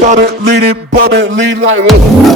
Bump it, it, bump it, lean like.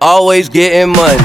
Always getting money.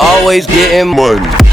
Always getting. Money.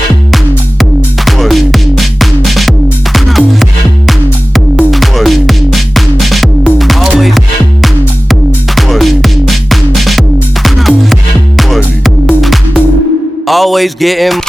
Always getting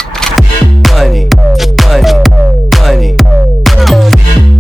money. Money. Money. Money.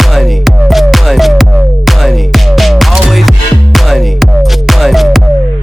Money.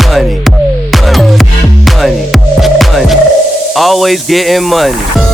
Money. Money. Always getting money.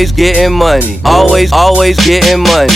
Always getting money. Always, always getting money.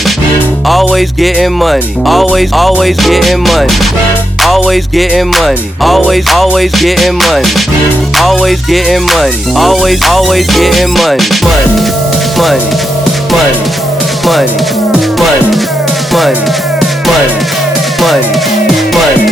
Always getting money. Always, always getting money. Always getting money. Always, always getting money. Always getting money. Always, always getting money. Money, money, money, money, money, money, money. Money, money,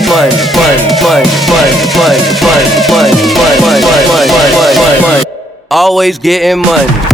money, money, money, money, money, money, money, money, money, money, money, money, money. Always getting money.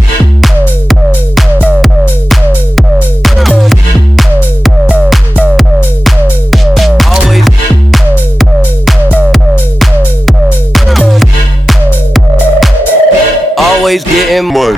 Always getting money.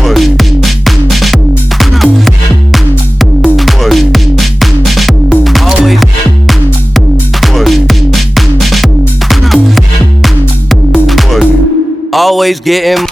Money. Money. Always money. Money. Always getting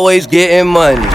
Always getting money.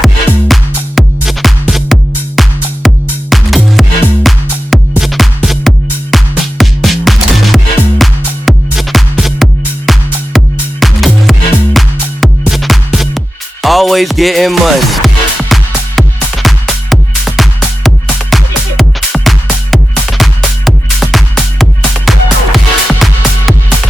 Always getting money.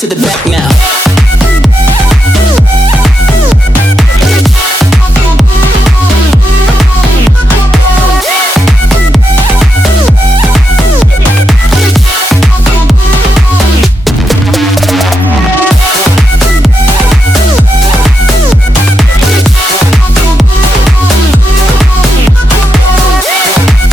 To the back now.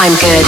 I'm good.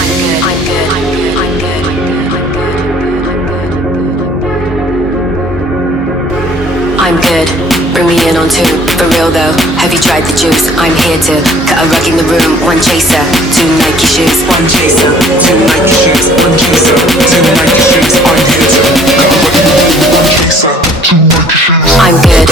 I'm good. Bring me in on two. For real though, have you tried the juice? I'm here to cut a rug in the room. One chaser, two Nike shoes. One chaser, two Nike shoes. One chaser, two Nike shoes. I'm here to cut a rug in the room. One chaser, two Nike shoes. I'm good.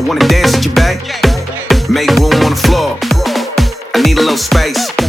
I wanna dance at your back. Make room on the floor. I need a little space.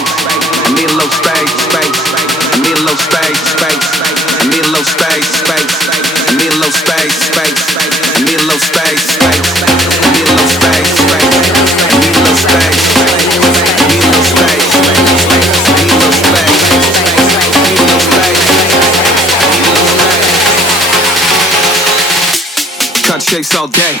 all day.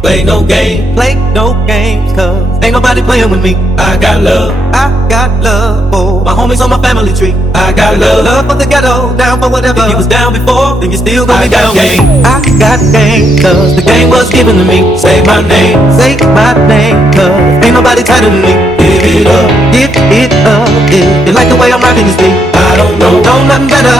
Play no game, play no games, cause ain't nobody playing with me. I got love. I got love for my homies on my family tree. I got love. Love for the ghetto, down for whatever. If you was down before, then you still gonna I be down game. with. I got game, cause the game was given to me. Say my name, say my name, cause ain't nobody tighter than me. Give it up, give it up. If you like the way I'm rocking this beat, I don't know, know nothing better.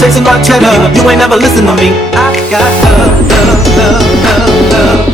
Chasing my cheddar, you ain't never listen to me. I got love, love, love, love, love,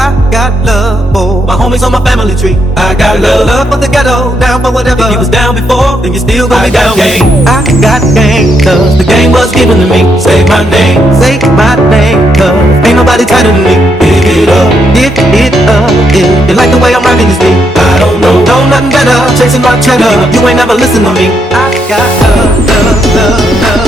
I got love for my homies on my family tree. I got love, love for the ghetto, down for whatever. If you was down before, then you still gonna I be down. I got gang, cause the game was given to me. Say my name, say my name, cause ain't nobody tighter than me. Give it up, give it up, yeah. You like the way I'm rapping this beat? I don't know, know nothing better. Chasing my cheddar, you ain't never listen to me. I got love, love, love, love,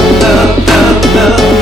love, love. love.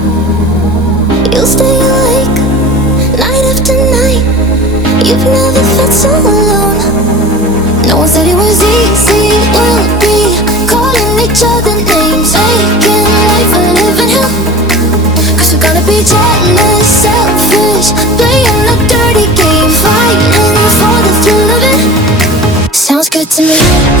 to.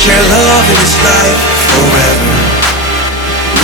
share love in this life forever.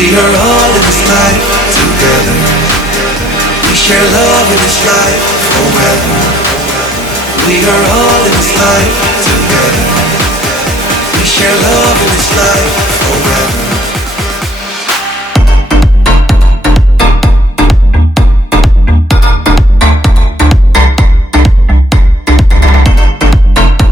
We are all in this life together. We share love in this life forever. We are all in this life together. We share love in this life forever.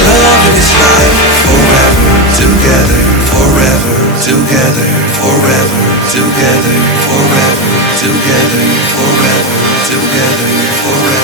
love in this life forever together, forever together, forever together, forever together, forever together, forever.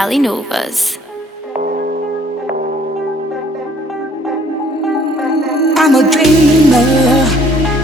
Valley Novas. I'm a dreamer.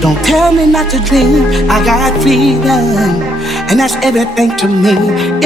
Don't tell me not to dream. I got freedom, and that's everything to me.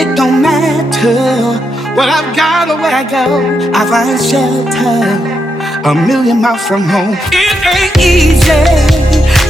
It don't matter what I've got or where I go. I find shelter a million miles from home. It ain't easy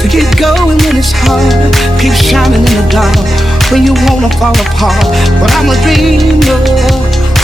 to get going when it's hard. Keep shining in the dark when you wanna fall apart. But I'm a dreamer,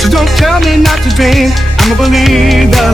so don't tell me not to dream. I'm a believer,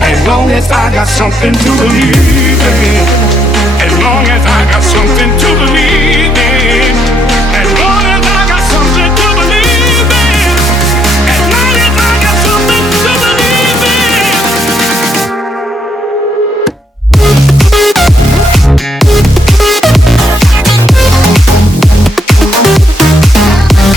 as long as I got something to believe in. As long as I got something to believe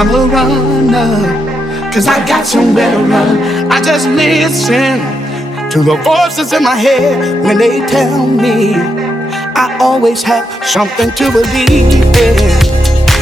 I'm a runner. Cause I got somewhere to run. I just listen to the voices in my head when they tell me I always have something to believe in.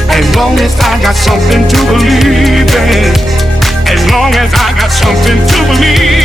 As long as I got something to believe in. As long as I got something to believe in.